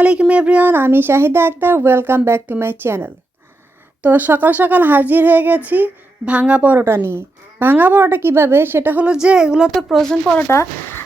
আলাইকুম এভরিওয়ান আমি Shahida Akter. Welcome back to my channel তো সকাল সকাল হাজির হয়ে গেছি ভাঙা পরোটা নিয়ে। ভাঙা পরোটা কীভাবে? সেটা হলো যে এগুলো তো ফ্রোজেন পরোটা,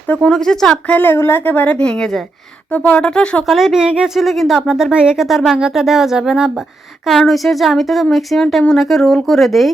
তো কোনো কিছু চাপ খাইলে এগুলো একেবারে ভেঙে যায়। তো পরোটাটা সকালেই ভেঙে গেছিল, কিন্তু আপনাদের ভাইয়াকে তার ভাঙাটা দেওয়া যাবে না। কারণ হয়েছে যে আমি তো ম্যাক্সিমাম টাইম ওনাকে রোল করে দেই।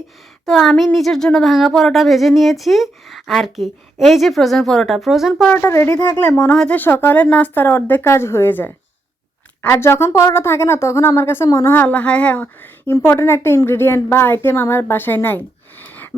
তো আমি নিজের জন্য ভাঙা পরোটা ভেজে নিয়েছি। আর কি, এই যে frozen paratha. Frozen paratha ready থাকলে মনে হয় যে সকালের নাস্তার অর্ধেক কাজ হয়ে যায়। আর যখন পরোটা থাকে না, তখন আমার কাছে মনে হয়, আল্লাহ হ্যাঁ হ্যাঁ ইম্পর্টেন্ট একটা ইনগ্রিডিয়েন্ট বা আইটেম আমার বাসায় নাই।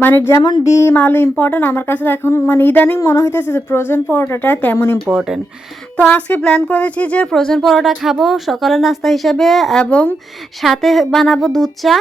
মানে যেমন ডিম, আলু ইম্পর্টেন্ট আমার কাছে এখন মানে ইদানিং মনে হইতেছে যে ফ্রোজেন পরোটাটা তেমন ইম্পর্টেন্ট তো আজকে প্ল্যান করেছি যে ফ্রোজেন পরোটা খাব সকালের নাস্তা হিসেবে এবং সাথে বানাবো দুধ চা।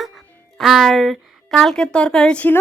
আর কালকের তরকারি ছিল,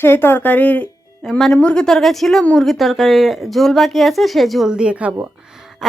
সেই তরকারির মানে মুরগির তরকারি ছিল, মুরগির তরকারির ঝোল বাকি আছে, সেই ঝোল দিয়ে খাব।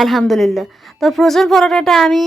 আলহামদুলিল্লাহ। তো ফ্রোজেন পরোটাটা আমি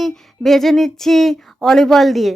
ভেজে নিচ্ছি অলিভ অয়েল দিয়ে।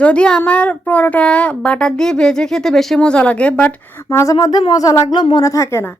যদিও আমার পরোটা বাটার দিয়ে ভেজে খেতে বেশি মজা লাগে, বাট মাঝে মধ্যে মজা লাগলেও মনে থাকে না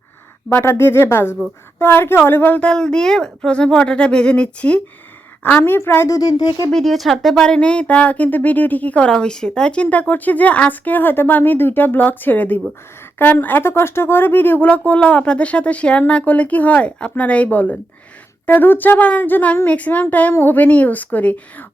বাটার দিয়ে যে ভাজবো। তো আর কি, অলিভ অয়েল তেল দিয়ে ফ্রোজেন পরোটাটা ভেজে নিচ্ছি। আমি প্রায় দুদিন থেকে ভিডিও ছাড়তে পারিনি তা কিন্তু ভিডিও ঠিকই করা হয়েছে। তাই চিন্তা করছি যে আজকে হয়তো বা আমি দুইটা ব্লগ ছেড়ে দিব। কারণ এত কষ্ট করে ভিডিওগুলো করলাম, আপনাদের সাথে শেয়ার না করলে কি হয়? আপনারাই বলেন। তো দুধ চা বানানোর জন্য আমি ম্যাক্সিমাম টাইম ওভেনই ইউজ করি।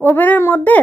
ওভেনের মধ্যে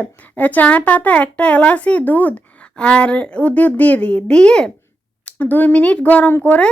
চা পাতা একটা এলাচি, দুধ আর দুধ দিয়ে দিই। দিয়ে দুই মিনিট গরম করে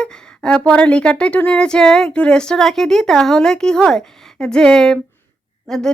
পরে লিকারটা একটু নেড়েছে একটু রেস্টে রাখিয়ে দিই। তাহলে কি হয় যে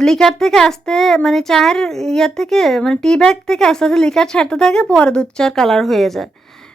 লিকার থেকে আসতে মানে চায়ের ইয়ার থেকে মানে টি ব্যাগ থেকে আস্তে আস্তে লিকার ছাড়তে থাকে, পরে দুধ চার কালার হয়ে যায়।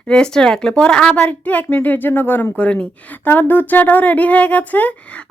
রেস্টে রাখলে। পরে আবার একটু এক মিনিটের জন্য গরম করে নিই। তো আমার দুধ চাটাও রেডি হয়ে গেছে।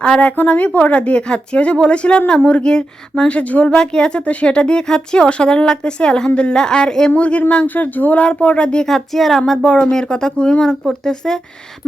আর এখন আমি পরোটা দিয়ে খাচ্ছি। ওই যে বলেছিলাম না, মুরগির মাংসের ঝোল বাকি আছে, তো সেটা দিয়ে খাচ্ছি। অসাধারণ লাগতেছে, আলহামদুলিল্লাহ। আর এ মুরগির মাংসের ঝোল আর পরোটা দিয়ে খাচ্ছি। আর আমার বড় মেয়ের কথা খুবই মনে পড়তেছে।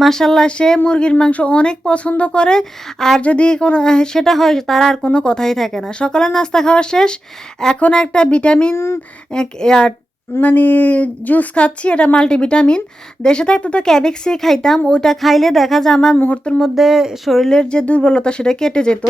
মাসাল্লাহ সে মুরগির মাংস অনেক পছন্দ করে। আর যদি কোনো সেটা হয়, তার আর কোনো কথাই থাকে না। সকালে নাস্তা খাওয়া শেষ। এখন একটা ভিটামিন মানে জুস খাচ্ছি, এটা মাল্টিভিটামিন দেশে থাকতে তো ক্যাবেক্সি খাইতাম, ওইটা খাইলে দেখা যায় আমার মুহূর্তের মধ্যে শরীরের যে দুর্বলতা সেটা কেটে যেত।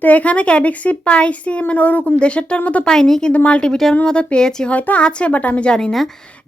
তো এখানে ক্যাবেক্সি পাইছি মানে ওরকম দেশেরটার মতো পাইনি, কিন্তু মাল্টিভিটামিনের মতো পেয়েছি। হয়তো আছে বাট আমি জানি না।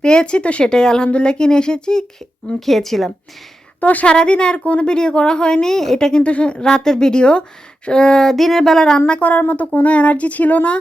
পেয়েছি তো সেটাই, আলহামদুলিল্লাহ কিনে এসেছি খেয়েছিলাম। তো সারাদিন আর কোনো ভিডিও করা হয়নি, এটা কিন্তু রাতের ভিডিও দিনের বেলা রান্না করার মতো কোনো এনার্জি ছিল না।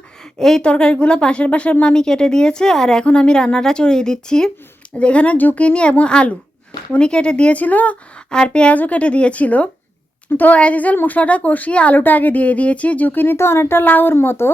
এই তরকারিগুলো পাশের পাশের মামি কেটে দিয়েছে, আর এখন আমি রান্নাটা চড়িয়ে দিচ্ছি, যেখানে জুকিনি এবং আলু। উনি কেটে দিয়েছিল, আর পেঁয়াজও কেটে দিয়েছিল। তো অ্যাজ ইউজুয়াল মশলাটা কষিয়ে আলুটা আগে দিয়ে দিয়েছি। জুকিনি তো অনেকটা লাউর মতো,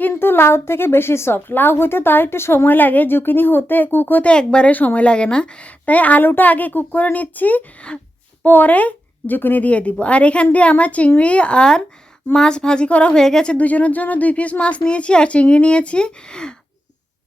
কিন্তু লাউর থেকে বেশি সফট লাউ হতে তাও একটু সময় লাগে, জুকিনি হতে কুক হতে একবারে সময় লাগে না। তাই আলুটা আগে কুক করে নিচ্ছি, পরে জুকিনি দিয়ে দিব। আর এখান দিয়ে আমার চিংড়ি আর মাছ ভাজি করা হয়ে গেছে দুজনের জন্য। দুই পিস মাছ নিয়েছি আর চিংড়ি নিয়েছি।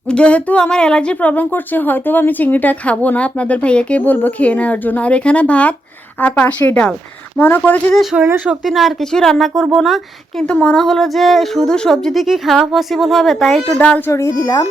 যেহেতু আমার অ্যালার্জির প্রবলেম করছে হয়তো আমি চিংড়িটা খাব না। আপনাদের ভাইয়াকে বলব খেয়ে নেওয়ার জন্য। আর এখানে ভাত আর পাশেই ডাল। মনে করেছি যে শরীরের শক্তি না আর কিছুই রান্না করব না, কিন্তু মনে হলো যে শুধু সবজি দিয়ে কি খাওয়া পসিবল হবে, তাই একটু ডাল চড়িয়ে দিলাম।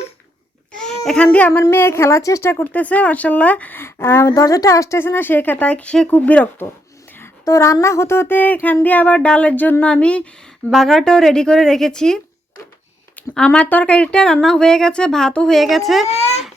এখান দিয়ে আমার মেয়ে খেলার চেষ্টা করতেছে মার্শাল্লাহ দরজাটা আসতেছে না, সে তাই সে খুব বিরক্ত। তো রান্না হতে হতে এখান দিয়ে আবার ডালের জন্য আমি বাগারটাও রেডি করে রেখেছি। আমার তরকারিটা রান্না হয়ে গেছে, ভাতও হয়ে গেছে।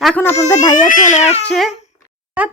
এখন আপনাদের ভাইয়া চলে আসছে।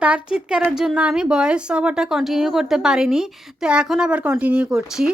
তার চিৎকারের জন্য আমি ভয়েস ওভারটা কন্টিনিউ করতে পারিনি। তো এখন আবার কন্টিনিউ করছি।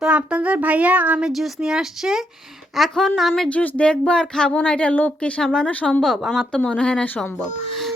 তো আপনাদের ভাইয়া আমের জুস নিয়ে আসছে। এখন আমের জুস দেখব আর খাব না, এটা লোভ কি সামলানো সম্ভব? আমার তো মনে হয় না সম্ভব।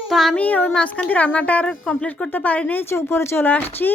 তো আমি ওই মাঝখান দিয়ে রান্নাটা আর কমপ্লিট করতে পারিনি উপরে চলে আসছি।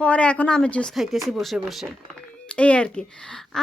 পরে এখন আমের জুস খাইতেছি বসে বসে। এই আর কি।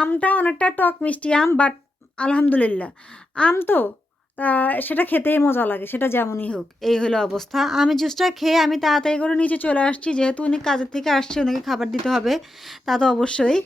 আমটা অনেকটা টক মিষ্টি আম বাট আলহামদুলিল্লাহ। আম তো তা সেটা খেতেই মজা লাগে, সেটা যেমনই হোক, এই হলো অবস্থা। আমি জুসটা খেয়ে আমি তাড়াতাড়ি করে নিচে চলে আসছি, যেহেতু উনি কাজের থেকে আসছে ওনাকে খাবার দিতে হবে, তা তো অবশ্যই।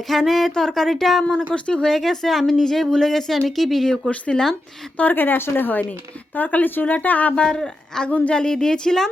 এখানে তরকারিটা মনে করছি হয়ে গেছে, আমি নিজেই ভুলে গেছি, আমি কি ভিডিও করছিলাম, তরকারি আসলে হয়নি। তরকারি চুলাটা আবার আগুন জ্বালিয়ে দিয়েছিলাম,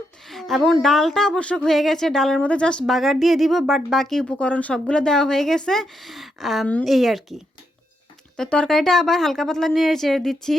এবং ডালটা অবশ্য হয়ে গেছে, ডালের মধ্যে জাস্ট বাগার দিয়ে দিব বাট বাকি উপকরণ সবগুলো দেওয়া হয়ে গেছে এই আর কি। তো তরকারিটা আবার হালকা পাতলা নেড়ে চেড়ে দিচ্ছি।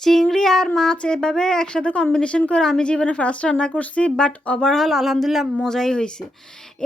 চিংড়ি আর মাছ এভাবে একসাথে কম্বিনেশন করে আমি জীবনে ফার্স্ট রান্না করছি বাট ওভারঅল আলহামদুলিল্লাহ মজাই হয়েছে।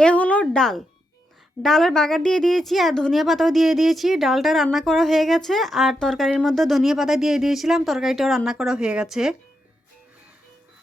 এ হলো ডাল। ডালের বাগার দিয়ে দিয়েছি আর ধনিয়া পাতাও দিয়ে দিয়েছি। ডালটা রান্না করা হয়ে গেছে আর তরকারির মধ্যে ধনিয়া পাতা দিয়ে দিয়েছিলাম, তরকারিটাও রান্না করা হয়ে গেছে।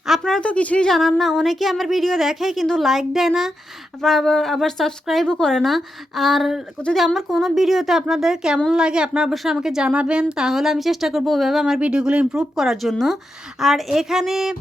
আপনারা তো কিছুই জানান না। অনেকে আমার ভিডিও দেখে কিন্তু লাইক দেয় না, আবার- সাবস্ক্রাইবও করে না। আর যদি আমার কোনো ভিডিওতে আপনাদের কেমন লাগে, আপনারা অবশ্যই আমাকে জানাবেন। তাহলে আমি চেষ্টা করব ওভাবে আমার ভিডিওগুলো ইম্প্রুভ করার জন্য। আর এখানে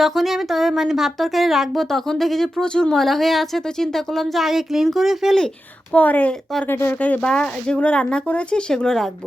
যখনই আমি মানে ভাত তরকারি রাখব, তখন দেখি যে প্রচুর ময়লা হয়ে আছে। তো চিন্তা করলাম যে আগে ক্লিন করে ফেলি, পরে তরকারি টরকারি বা যেগুলো রান্না করেছি সেগুলো রাখব।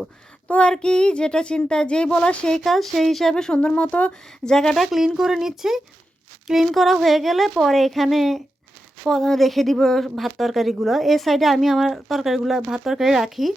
তো আর কি, যেটা চিন্তা, যেই বলা সেই কাজ, সেই হিসাবে সুন্দর মতো জায়গাটা ক্লিন করে নিচ্ছি। ক্লিন করা হয়ে গেলে পরে এখানে রেখে দিব ভাত তরকারিগুলো। এই সাইডে আমি আমার তরকারিগুলো, ভাত তরকারি রাখি।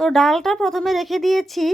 তো ডালটা প্রথমে রেখে দিয়েছি।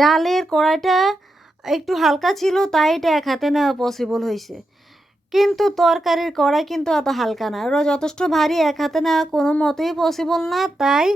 ডালের কড়াইটা একটু হালকা ছিল, তাই এটা এক হাতে নেওয়া পসিবল হয়েছে কিন্তু তরকারির কড়াই কিন্তু এত হালকা না। ওরা যথেষ্ট ভারী, এক হাতে নেওয়া কোনো মতেই পসিবল না। তাই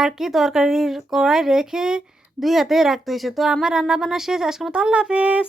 আর কি তরকারির কড়াই রেখে দুই হাতে রাখতে হয়েছে তো আমার রান্নাবান্না শেষ। আজকের মতো আল্লাহ হাফেজ।